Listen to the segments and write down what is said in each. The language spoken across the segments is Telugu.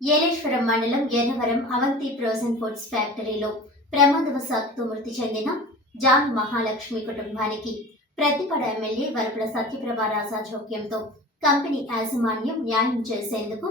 ఏలేశ్వరం మండలం ఎర్రవరం అవంతి ఫ్రోజన్ ఫుడ్స్ ఫ్యాక్టరీలో ప్రమాదవశాత్తు మృతి చెందిన జాన్ మహాలక్ష్మి కుటుంబానికి ప్రతిపడ ఎమ్మెల్యే వరపుల సత్యప్రభ రాజా జోక్యంతో కంపెనీ యాజమాన్యం న్యాయం చేసేందుకు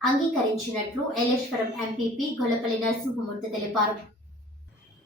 అంగీకరించినట్లు ఏలేశ్వరం ఎంపీపీ గొల్లపల్లి నరసింహమూర్తి తెలిపారు.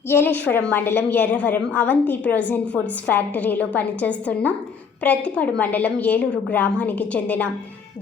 ఏలేశ్వరం మండలం ఎర్రవరం అవంతి ఫ్రోజన్ ఫుడ్స్ ఫ్యాక్టరీలో పనిచేస్తున్న ప్రతిపడు మండలం ఏలూరు గ్రామానికి చెందిన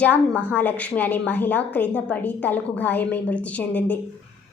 జామి మహాలక్ష్మి అనే మహిళ క్రింద పడి తలకు గాయమై మృతి చెందింది.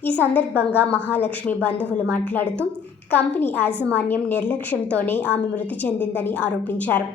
ఈ సందర్భంగా మహాలక్ష్మి బంధువులు మాట్లాడుతూ కంపెనీ యాజమాన్యం నిర్లక్ష్యంతోనే ఆమె మృతి చెందిందని ఆరోపించారు.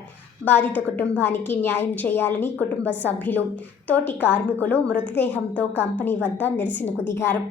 బాధిత కుటుంబానికి న్యాయం చేయాలని కుటుంబ సభ్యులు తోటి కార్మికులు మృతదేహంతో కంపెనీ వద్ద నిరసనకు దిగారు.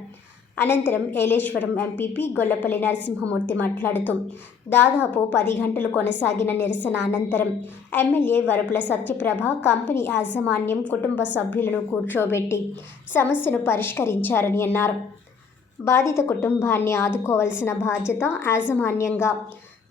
అనంతరం ఏలేశ్వరం ఎంపీపీ గొల్లపల్లి నరసింహమూర్తి మాట్లాడుతూ దాదాపు పది గంటలు కొనసాగిన నిరసన అనంతరం ఎమ్మెల్యే వరపుల సత్యప్రభ కంపెనీ యాజమాన్యం కుటుంబ సభ్యులను కూర్చోబెట్టి సమస్యను పరిష్కరించారని అన్నారు. బాధిత కుటుంబాన్ని ఆదుకోవాల్సిన బాధ్యత యాజమాన్యంగా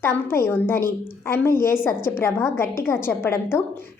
తమపై ఉందని ఎమ్మెల్యే సత్యప్రభ గట్టిగా చెప్పడంతో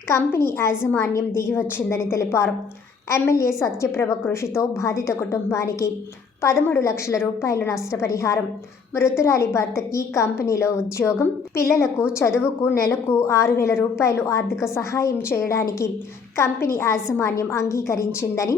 కంపెనీ యాజమాన్యం దిగివచ్చిందని తెలిపారు. ఎమ్మెల్యే సత్యప్రభ కృషితో బాధిత కుటుంబానికి పదమూడు లక్షల రూపాయల నష్టపరిహారం. మృతురాలి భర్తకి కంపెనీలో ఉద్యోగం. పిల్లలకు చదువుకు నెలకు ఆరు వేల రూపాయలు ఆర్థిక సహాయం చేయడానికి కంపెనీ యాజమాన్యం అంగీకరించిందని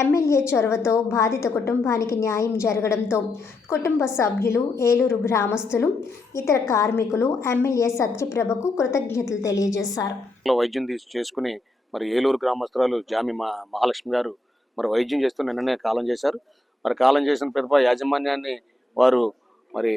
ఎమ్మెల్యే చొరవతో బాధిత కుటుంబానికి న్యాయం జరగడంతో కుటుంబ సభ్యులు ఏలూరు గ్రామస్తులు ఇతర కార్మికులు ఎమ్మెల్యే సత్యప్రభకు కృతజ్ఞతలు తెలియజేశారు. వైద్యం తీసి చేసుకుని మరి ఏలూరు గ్రామస్తురాలు జామి మా మహాలక్ష్మి గారు మరి వైద్యం చేస్తూ నిన్ననే కాలం చేశారు. మరి కాలం చేసిన పిదప యాజమాన్యాన్ని వారు మరి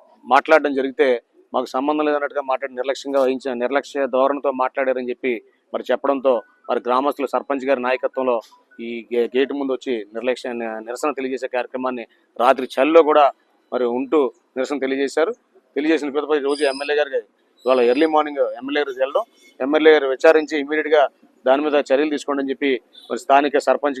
మాట్లాడడం జరిగితే మాకు సంబంధం లేదన్నట్టుగా మాట్లాడి నిర్లక్ష్యంగా వహించిన నిర్లక్ష్య ధోరణితో మాట్లాడారని చెప్పి మరి చెప్పడంతో మరి గ్రామస్తులు సర్పంచ్ గారి నాయకత్వంలో ఈ గే- గేటు ముందు వచ్చి నిర్లక్ష్య నిరసన తెలియజేసే కార్యక్రమాన్ని రాత్రి చలిలో కూడా మరి ఉంటూ నిరసన తెలియజేశారు. తెలియజేసిన పిదప రోజు ఎమ్మెల్యే గారికి ఇవాళ ఎర్లీ మార్నింగ్ ఎమ్మెల్యే గారు వెళ్ళడం. ఎమ్మెల్యే గారు విచారించి ఇమీడియట్గా దాని మీద చర్యలు తీసుకోండి అని చెప్పి మరి స్థానిక సర్పంచ్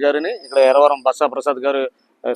గారిని ఇక్కడ ఎరవరం బస్సా ప్రసాద్ గారు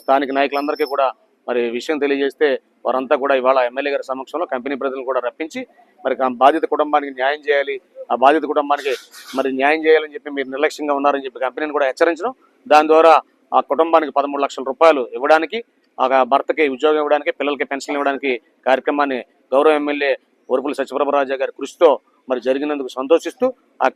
స్థానిక నాయకులందరికీ కూడా మరి విషయం తెలియజేస్తే వారంతా కూడా ఇవాళ ఎమ్మెల్యే గారి సమక్షంలో కంపెనీ ప్రజలను కూడా రప్పించి మరి ఆ బాధిత కుటుంబానికి న్యాయం చేయాలి. ఆ బాధిత కుటుంబానికి మరి న్యాయం చేయాలని చెప్పి మీరు నిర్లక్ష్యంగా ఉన్నారని చెప్పి కంపెనీని కూడా హెచ్చరించడం. దాని ద్వారా ఆ కుటుంబానికి పదమూడు లక్షల రూపాయలు ఇవ్వడానికి ఆ భర్తకి ఉద్యోగం ఇవ్వడానికి పిల్లలకి పెన్షన్ ఇవ్వడానికి కార్యక్రమాన్ని గౌరవ ఎమ్మెల్యే ఒరుపుల సత్యప్రభరాజా గారి కృషితో మరి జరిగినందుకు సంతోషిస్తూ ఆ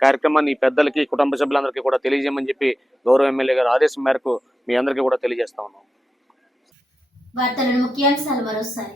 కార్యక్రమాన్ని పెద్దలకి కుటుంబ సభ్యులందరికీ కూడా తెలియజేయమని చెప్పి గౌరవ ఎమ్మెల్యే గారు ఆదేశం మేరకు మీ అందరికీ కూడా తెలియజేస్తా ఉన్నాం. వార్తలను ముఖ్యాంశాలు మరోసారి.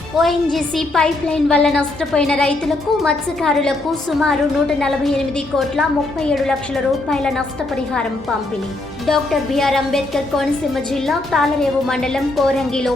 ఓఎన్జీసీ పైప్ లైన్ వల్ల నష్టపోయిన రైతులకు మత్స్యకారులకు సుమారు నూట నలభై ఎనిమిది కోట్ల ముప్పై ఏడు లక్షల రూపాయల నష్టపరిహారం పంపిణీ. డాక్టర్ బిఆర్ అంబేద్కర్ కోనసీమ జిల్లా తాళరేవు మండలం కోరంగిలో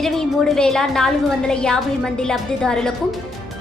ఇరవై మూడు వేల నాలుగు వందల యాభై మంది లబ్ధిదారులకు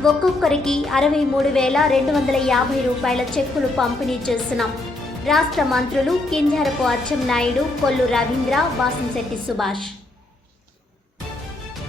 ఒక్కొక్కరికి అరవై మూడు వేల రెండు వందల యాభై రూపాయల చెక్కులు పంపిణీ చేస్తున్నాం. రాష్ట్ర మంత్రులు కింజారపు అచ్చెం నాయుడు కొల్లు రవీంద్ర వాసంశెట్టి సుభాష్.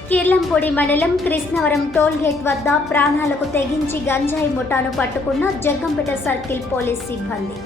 కిర్లంపొడి మండలం కృష్ణవరం టోల్గేట్ వద్ద ప్రాణాలకు తెగించి గంజాయి ముఠాను పట్టుకున్న జగ్గంపేట సర్కిల్ పోలీస్ సిబ్బంది.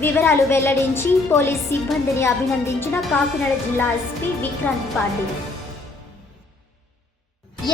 వివరాలు వెల్లడించి పోలీస్ సిబ్బందిని అభినందించిన కాకినాడ జిల్లా ఎస్పీ విక్రాంత్ పాటిల్.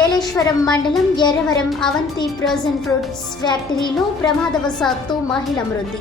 ఏలేశ్వరం మండలం ఎర్రవరం అవంతి ఫ్రోజన్ ఫ్రూట్స్ ఫ్యాక్టరీలో ప్రమాదవశాత్తు మహిళ మృతి.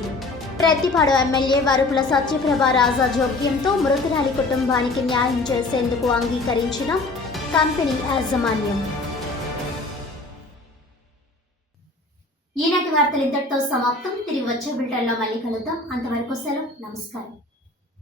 ప్రతిపాడు ఎమ్మెల్యే వరుపుల సత్యప్రభ రాజా జోక్యంతో మృతురాలి కుటుంబానికి న్యాయం చేసేందుకు అంగీకరించిన కంపెనీ యాజమాన్యం. ఈనాటి వార్తలు ఇంతటితో సమాప్తం. తిరిగి వచ్చే బిల్టర్లో మళ్ళీ కలుద్దాం. అంతవరకు సెలవు. నమస్కారం.